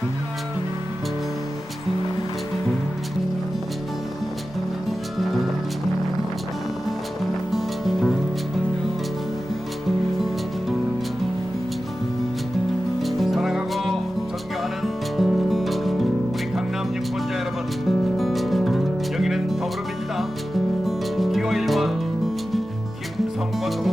안녕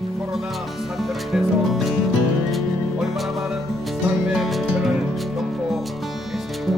코로나 사태로 인해서 얼마나 많은 삶의 불편을 겪고 계십니까?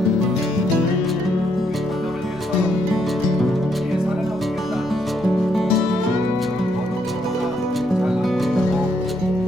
우리 강남을 위해서 예산을 나가고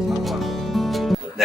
사고합니다. 네.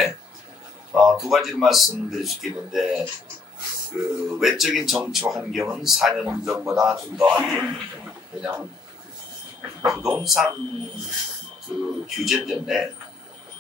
어, 두 가지로 말씀드릴 수 있겠는데 그 외적인 정치 환경은 4년 전보다 좀 더안 좋습니다. 왜냐하면 부동산 그 규제 때문에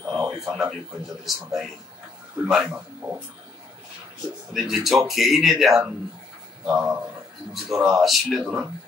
어, 우리 강남 유권자들이 상당히 불만이 많고 근데 이제 저 개인에 대한 어, 인지도나 신뢰도는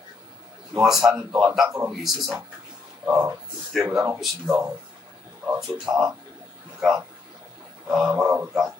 그동안 4년 동안 닦아놓은 게 있어서 어, 그때보다는 훨씬 더 어, 좋다. 그러니까 어, 뭐라 그럴까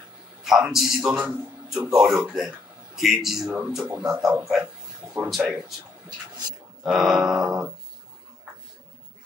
당 지지도는 좀 더 어려운데 개인 지지도는 조금 낫다고 할까요? 뭐 그런 차이가 있죠. 어,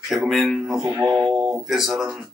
최구민 후보께서는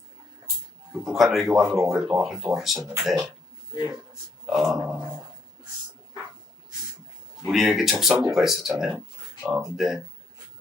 그 북한 외교관으로 오랫동안 활동을 하셨는데 어, 우리에게 적성국가 있었잖아요. 어, 근데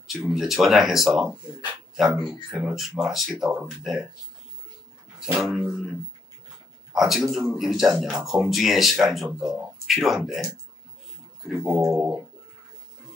지금 이제 전향해서 대한민국 편으로 출마하시겠다고 그러는데 저는 아직은 좀 이르지 않냐. 검증의 시간이 좀 더 필요한데. 그리고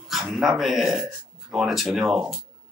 강남에 그동안에 전혀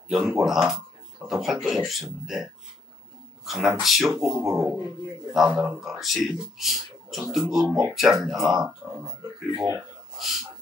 연고나 어떤 활동이 없으셨는데 강남 지역구 후보로 나온다는 것이 좀 뜬금없지 않냐. 어, 그리고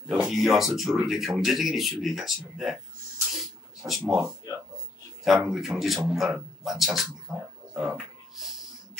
여기 와서 주로 이제 경제적인 이슈를 얘기하시는데 사실 뭐 대한민국 경제 전문가는 많지 않습니까? 어,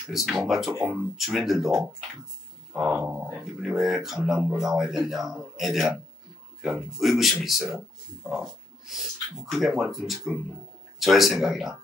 그래서 뭔가 조금 주민들도 어, 이분이 왜 강남으로 나와야 되냐에 대한 그런 의구심이 있어요. 어, 뭐 그게 뭐 지금 저의 생각이나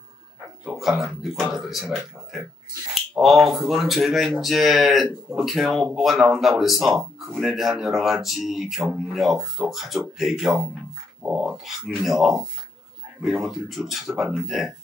또 강남 유권자들의 생각인 것 같아요. 어, 그거는 저희가 이제 뭐 태영 후보가 나온다고 그래서 그분에 대한 여러 가지 경력, 또 가족 배경, 뭐또 학력, 뭐 이런 것들을 쭉 찾아봤는데,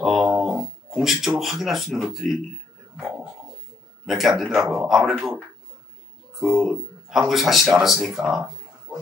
어, 공식적으로 확인할 수 있는 것들이 뭐 몇 개 안 되더라고요. 아무래도 그 한국에 사실 않았으니까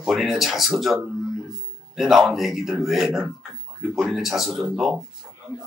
본인의 자서전에 나온 얘기들 외에는 그리고 본인의 자서전도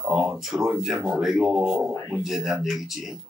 어, 주로 이제 뭐 외교 문제에 대한 얘기지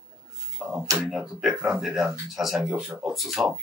어, 본인의 어떤 백그라운드에 대한 자세한 게 없, 없어서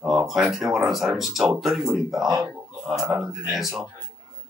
어, 과연 하는 사람이 진짜 어떤 인물인가 어, 라는 데 대해서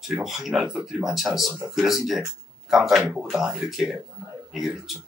저희가 확인할 것들이 많지 않았습니다. 그래서 이제 깜깜이 후보다 이렇게 얘기를 했죠.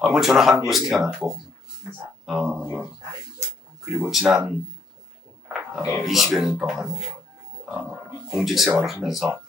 아, 뭐 저는 한국에서 태어났고 어, 그리고 지난 어, 20여 년 동안 어, 공직 생활을 하면서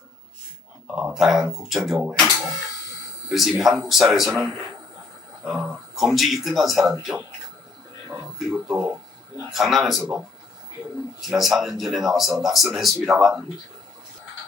어, 다양한 국정 경험을 했고 그래서 이미 한국 사회에서는 어, 검직이 끝난 사람이죠. 어, 그리고 또 강남에서도 지난 4년 전에 나와서 낙선을 했습니다만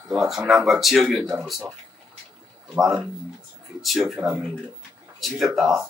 그동안 강남과 지역위원장으로서 많은 그 지역 현안을 챙겼다.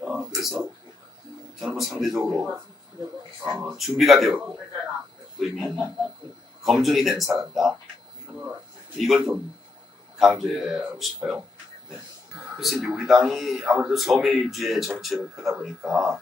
어, 그래서 저는 뭐 상대적으로 어, 준비가 되었고 또 이미 검증이 된 사람이다. 이걸 좀 강조하고 싶어요. 네. 그래서 이제 우리 당이 아무래도 서민주의 정책을 펴다 보니까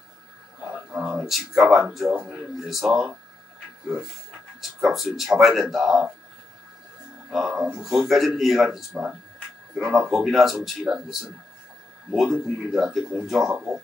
어, 집값 안정을 위해서 그 집값을 잡아야 된다. 어, 뭐 거기까지는 이해가 되지만 그러나 법이나 정책이라는 것은 모든 국민들한테 공정하고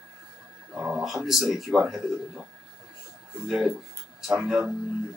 어, 합리성에 기반을 해야 되거든요. 근데 작년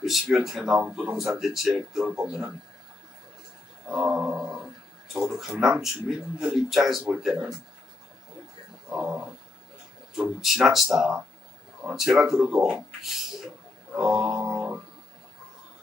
그 12월 나온 부동산 대책 등을 보면은 어, 적어도 강남 주민들 입장에서 볼 때는 어, 좀 지나치다. 어, 제가 들어도 어,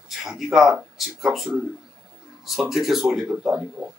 자기가 집값을 선택해서 올린 것도 아니고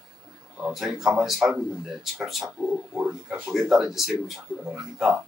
어, 자기 가만히 살고 있는데 집값이 자꾸 오르니까 거기에 따라 이제 세금이 자꾸 늘어나니까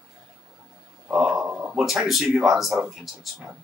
어, 뭐 자기 수입이 많은 사람은 괜찮지만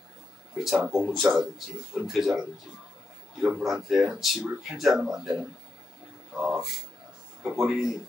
그렇지 않은 공급자라든지 은퇴자라든지 이런 분한테 집을 팔지 않으면 안 되는 어, 그 본인이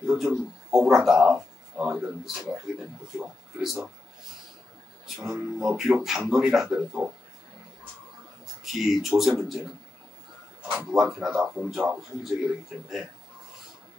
이건 좀 억울하다 어, 이런 생각하게 되는 거죠. 그래서 저는 뭐 비록 당론이라 하더라도 특히 조세 문제는 어, 누구한테나 다 공정하고 합리적이어야 되기 때문에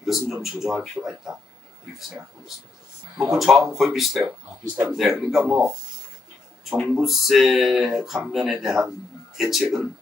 이것은 좀 조정할 필요가 있다 이렇게 생각하고 있습니다. 뭐그 저하고 거의 비슷해요. 아, 비슷한 네, 그러니까 뭐 종부세 감면에 대한 대책은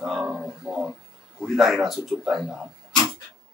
어 뭐 우리 당이나 저쪽 당이나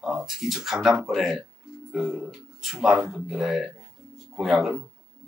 어, 특히 저 강남권에 그 출마하는 분들의 공약은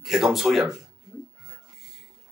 대동소이합니다.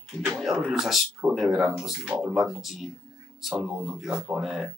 근데 뭐 여론조사 10% 내외라는 것은 뭐 얼마든지 선거운동 기간 동안에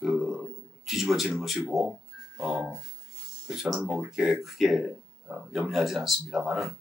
그 뒤집어지는 것이고 어 저는 뭐 그렇게 크게 어, 염려하지는 않습니다만은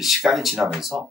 시간이 지나면서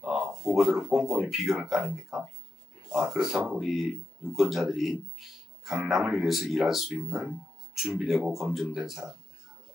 어, 후보들을 꼼꼼히 비교할 거 아닙니까? 아, 그렇다면 우리 유권자들이 강남을 위해서 일할 수 있는 준비되고 검증된 사람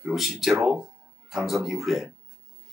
그리고 실제로 당선 이후에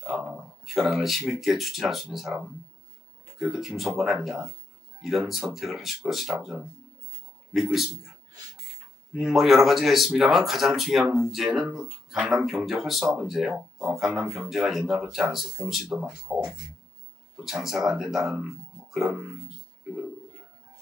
어, 현안을 힘있게 추진할 수 있는 사람은 그래도 김성건 아니냐 이런 선택을 하실 것이라고 저는 믿고 있습니다. 음, 뭐 여러 가지가 있습니다만 가장 중요한 문제는 강남 경제 활성화 문제예요. 어, 강남 경제가 옛날 같지 않아서 공시도 많고 또 장사가 안 된다는 뭐 그런 그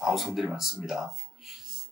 아우성들이 많습니다.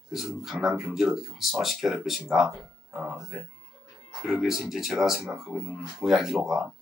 그래서 강남 경제를 어떻게 활성화시켜야 될 것인가. 어, 네. 그러기 위해서 이제 제가 생각하고 있는 공약 1호가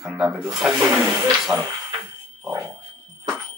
강남의 그 한림 산업, 어,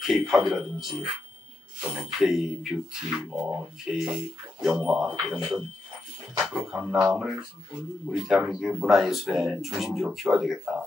K-팝이라든지 또뭐 K 뷰티, 뭐 K 영화 이런 등 앞으로 강남을 우리 대한민국의 문화예술의 중심지로 키워야 되겠다.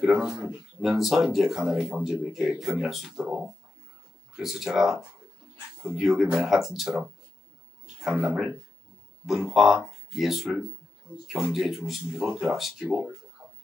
그러면서 이제 강남의 경제도 이렇게 견인할 수 있도록 그래서 제가 그 뉴욕의 맨하튼처럼 강남을 문화, 예술, 경제 중심지로 도약시키고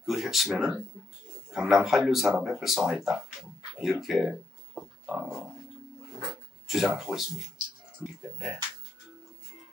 그 핵심에는 강남 한류 산업의 활성화에 있다. 이렇게 어, 주장을 하고 있습니다. 그렇기 때문에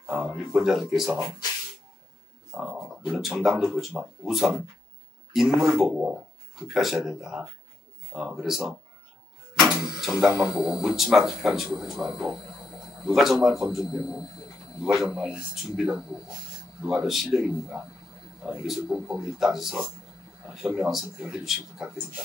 어, 유권자들께서 어, 물론 정당도 보지만 우선 인물 보고 투표하셔야 된다. 어, 그래서 음, 정당만 보고 묻지마 투표하는 식으로 하지 말고 누가 정말 검증되고 누가 정말 준비된 보고 누가 더 실력이 있는가 어, 이것을 꼼꼼히 따져서 어, 현명한 선택을 해주시기 부탁드립니다.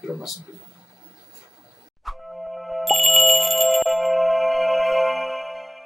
그런 말씀드립니다.